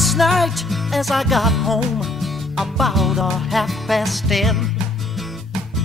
Last night, as I got home, about a half past ten,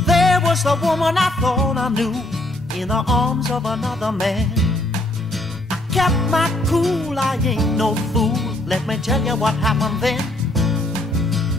there was the woman I thought I knew in the arms of another man. I kept my cool, I ain't no fool. Let me tell you what happened then.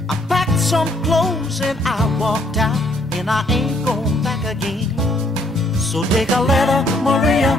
I packed some clothes and I walked out, and I ain't going back again. So take a letter, Maria,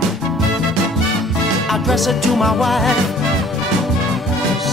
address it to my wife.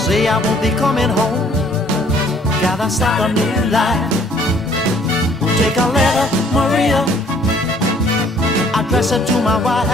Say I won't be coming home, gotta start a new life. We'll take a letter, Maria, address it to my wife.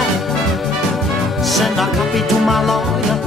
Send a copy to my lawyer,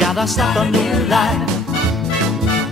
gotta start a new life.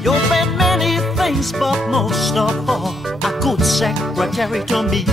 You've been many things, but most of all, a good secretary to me.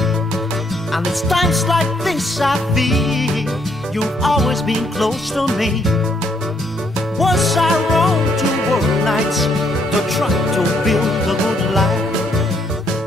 And it's times like this I feel you've always been close to me. I wrong to work nights to try to build a good life?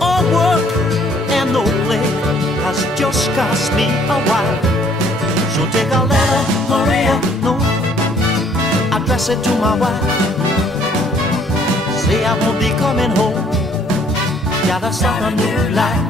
All work and no play has just cost me a while. So take a letter, Maria, no, address it to my wife. Say I won't be coming home, gotta start a new life.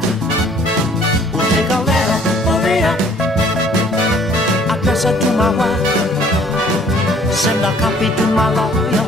We'll take a letter, Maria, address it to my wife. Send a copy to my lawyer.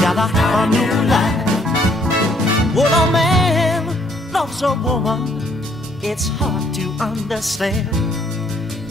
Gotta have a new life. When a man loves a woman, it's hard to understand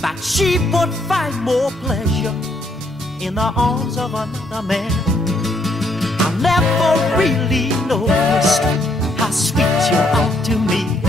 that she would find more pleasure in the arms of another man. I never really noticed how sweet you are to me.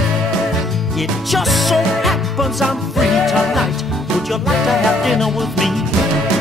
It just so happens I'm free tonight. Would you like to have dinner with me?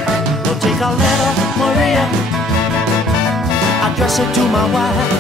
Well, take a letter, Maria, address it to my wife.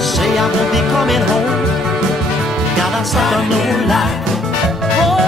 Say I won't be coming home, gotta start a new life. Oh,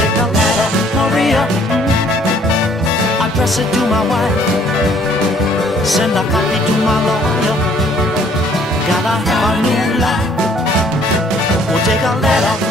take a letter, Maria, mm, address it to my wife. Send a copy to my lawyer, gotta have a new life. Well, take a letter.